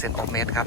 เซนต่อเมตรครับ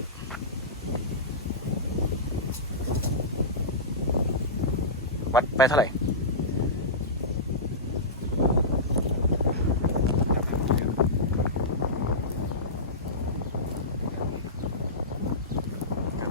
วัดไปเท่าไหร่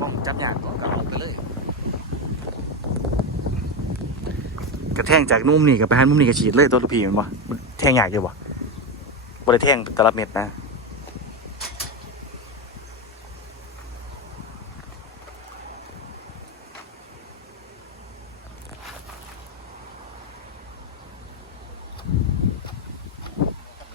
ป้องจับยากก็เอาไปเลย กระแทงจากนุ่มนี่กับไปหันมุมนี่กับฉีดเลยตัวลูกพี่แมันบ่มันแทงยากอยู่บ่บ่ได้แทงแต่ละเม็ดนะ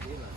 เกี่ยวกับนี้เหรอ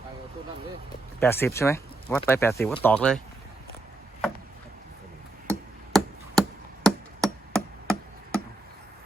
ไปเอาตัวนั้นเลยแปดสิบใช่ไหมวัดไปแปดสิบก็ตอกเลย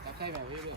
จับใช่แบบนี้เลย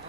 โอ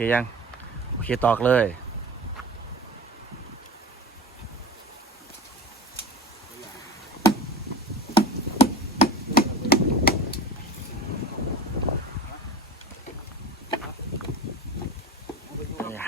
เคยัง โอเคตอกเลย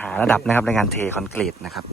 หาระดับนะครับในการเทคอนกรีตนะครับ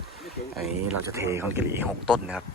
อันนี้เราจะเทคอนกรีตอีกหกต้นนะครับ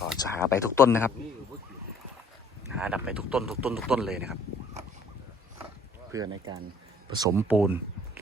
ก็จะหา ไปทุกต้นนะครับ หาดับไปทุกต้นทุกต้นทุกต้นเลยนะครับ เพื่อในการผสมปูน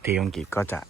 เทคอนกรีตก็จะ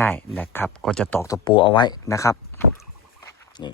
ง่ายนะครับ ก็จะตอกตะปูเอาไว้นะครับนี่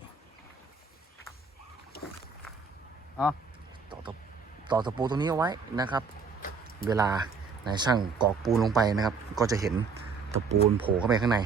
อ๋อตอกตะตอกตะปูตรงนี้เอาไว้นะครับ เวลานายช่างกอกปูนลงไปนะครับ ก็จะเห็นตะปูนโผล่เข้าไปข้างใน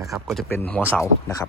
นะครับ ก็จะเป็นหัวเสานะครับ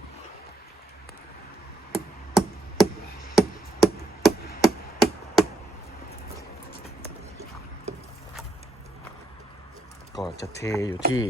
เทอยู่ที่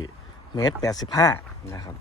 เมตรแปดสิบห้านะครับ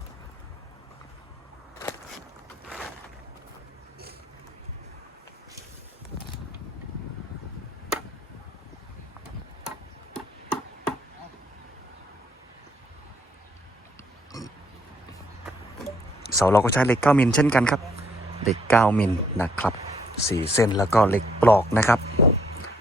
เสาเราก็ใช้เหล็ก 9 มิลเช่นกันครับ เหล็ก 9 มิลนะครับ 4 เส้นแล้วก็เหล็กปลอกนะครับ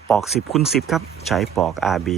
ปลอก 10คูณ10 ครับ ใช้ปลอก RB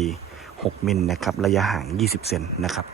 6 มิลนะครับ ระยะห่าง 20 เซนนะครับ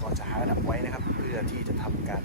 ก็จะหาระดับไว้นะครับ เพื่อที่จะทำการ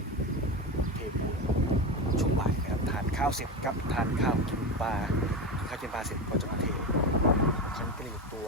เทปูนช่วงบ่ายนะครับ ทานข้าวเสร็จครับ ทานข้าวกินปลาข้าวกินปลาเสร็จก็จะมาเท คอนกรีตตัว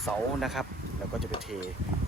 เสานะครับ แล้วก็จะไปเท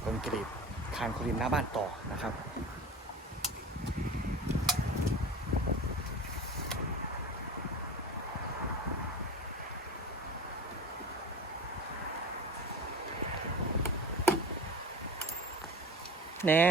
คอนกรีตคานโคลินหน้าบ้านต่อนะครับแน่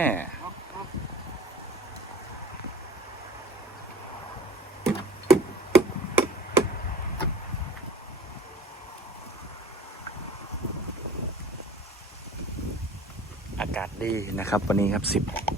ากาศดีนะครับ วันนี้ครับ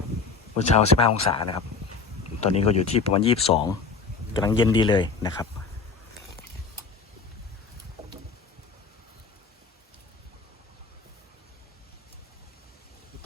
10วันเช้า15องศานะครับ ตอนนี้ก็อยู่ที่ประมาณ22กำลังเย็นดีเลยนะครับ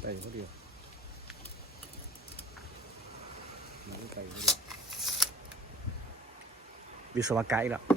ไก่เขาเดียวหนังไก่เขาเดียววิศวกรรมละนี่ก็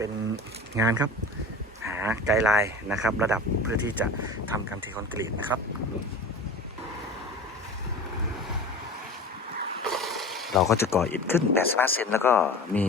เป็นงานครับ หาไกด์ไลน์นะครับ ระดับเพื่อที่จะทำการเทคอนกรีตนะครับ เราก็จะก่ออิฐขึ้น 85 เซนแล้วก็มี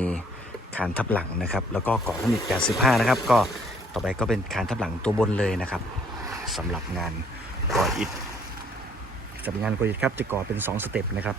คานทับหลังนะครับ แล้วก็ก่อขึ้นอีก 85 นะครับ ก็ต่อไปก็เป็นคานทับหลังตัวบนเลยนะครับสำหรับงานก่ออิฐสำหรับงานก่ออิฐครับจะก่อเป็น 2 สเต็ปนะครับ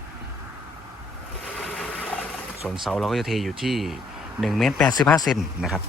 ส่วนเสาเราก็จะเทอยู่ที่ 1เมตร85เซนนะครับ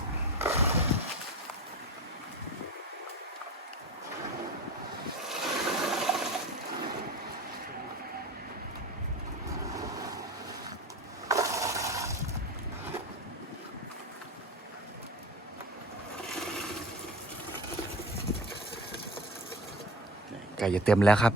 ไก่จะเต็มแล้วครับ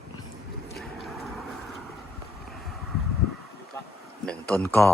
หนึ่งต้นก็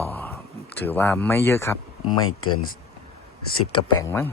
ถือว่าไม่เยอะครับ ไม่เกินสิบกระแปงมั้ง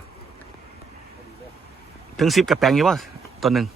ถึงสิบกระแปงอยู่ป่ะต้นหนึ่ง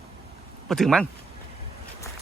มาถึงมั้ง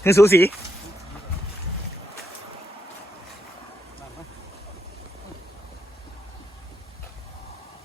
ถึงสูสี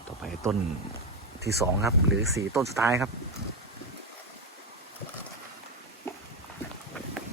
ต่อไปต้นที่สองครับ หรือสี่ต้นสุดท้ายครับ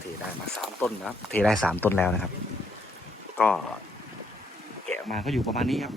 เทได้มาสามต้นนะครับเทได้สามต้นแล้วนะครับ ก็แกะมาก็อยู่ประมาณนี้ครับ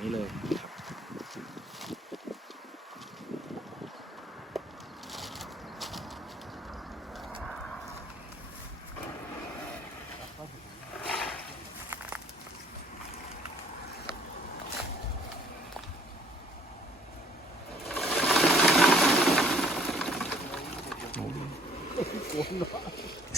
บนี้เลยครับ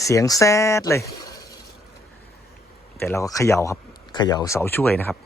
เสียงแซดเลย แต่เราก็เขย่าครับ เขย่าเสาช่วยนะครับ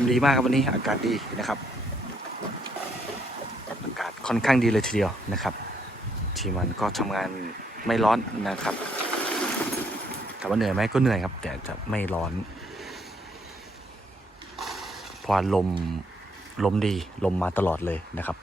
มดีมากครับวันนี้อากาศดีนะครับ อากาศค่อนข้างดีเลยทีเดียวนะครับ ที่มันก็ทำงานไม่ร้อนนะครับถามว่าเหนื่อยไหมก็เหนื่อยครับ แต่จะไม่ร้อนพราะว่าลมลมดีลมมาตลอดเลยนะครับ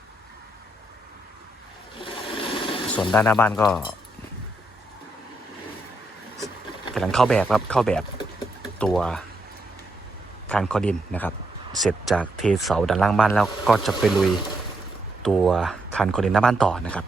ส่วนด้านหน้าบ้านก็กำลังเข้าแบบครับเข้าแบบตัวคานคอดินนะครับ เสร็จจากเทเสาด้านล่างบ้านแล้วก็จะไปลุยตัวคันคอนเทนหน้าบ้านต่อนะครับ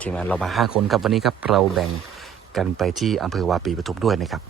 ทีมงานเรามาห้าคนครับวันนี้ครับเราแบ่งกันไปที่อำเภอวาปีปทุมด้วยนะครับ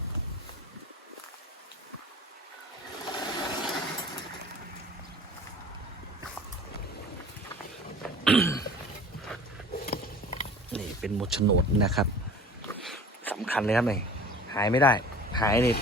นี่เป็นหมดโฉนดนะครับสำคัญเลยครับนี่หายไม่ได้ หายนี่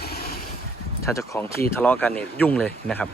ถ้าเจ้าของที่ทะเลาะกันเนี่ยยุ่งเลยนะครับ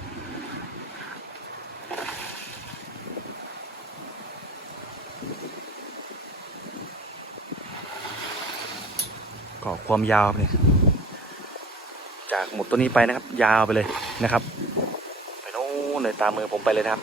ก็ความยาวเนี่ยจากหมดตัวนี้ไปนะครับ ยาวไปเลยนะครับ ไปโน่นเลยตามมือผมไปเลยนะครับ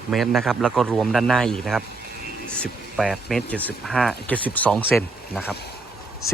46 เมตรนะครับ แล้วก็รวมด้านหน้าอีกนะครับ 18 เมตร 75 72 เซนนะครับ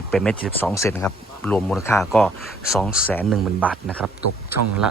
18 เมตร 72 เซนครับ รวมมูลค่าก็ 210,000 บาทนะครับ ตกช่องละ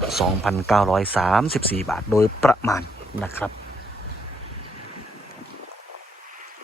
2,934 บาทโดยประมาณนะครับ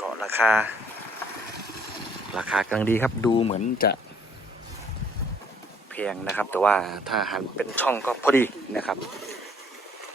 ก็ราคา ราคากำลังดีครับดูเหมือนจะแพงนะครับ แต่ว่าถ้าหันเป็นช่องก็พอดีนะครับ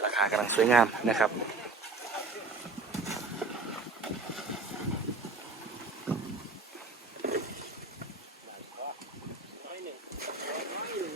ราคากำลังสวยงามนะครับ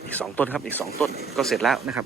อีกสองต้นครับอีกสองต้นก็เสร็จแล้วนะครับ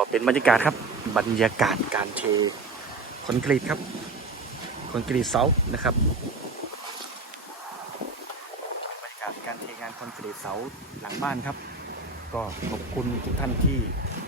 ก็เป็นบรรยากาศครับ บรรยากาศการเทคอนกรีตครับคอนกรีตเสานะครับบรรยากาศการเทงานคอนกรีตเสาหลังบ้านครับ ก็ขอบคุณทุกท่านที่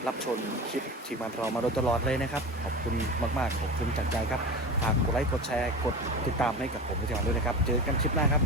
รับชมคลิปทีมงานเรามาโดยตลอดเลยนะครับ ขอบคุณมากๆขอบคุณจากใจครับฝากกดไลค์กดแชร์กดติดตามให้กับผมในทีมงานด้วยนะครับ เจอกันคลิปหน้าครับ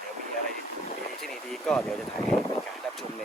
เดี๋ยวมีอะไรดีๆที่นี่ดีก็เดี๋ยวจะถ่ายให้เป็นการรับชมใน